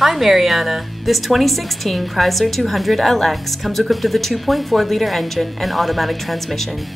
Hi Mariana! This 2016 Chrysler 200 LX comes equipped with a 2.4 liter engine and automatic transmission,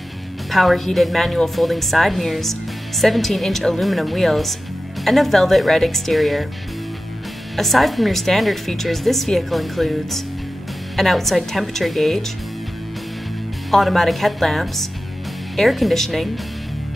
power heated manual folding side mirrors, 17 inch aluminum wheels, and a velvet red exterior. Aside from your standard features, this vehicle includes an outside temperature gauge, automatic headlamps, air conditioning,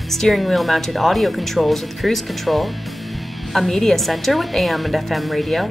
steering wheel mounted audio controls with cruise control, a media center with AM and FM radio,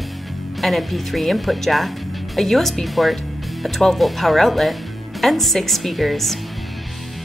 an MP3 input jack, a USB port, a 12 volt power outlet, and six speakers.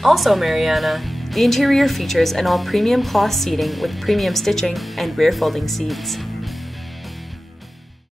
Also, Mariana, the interior features an all premium cloth seating with premium stitching and rear folding seats.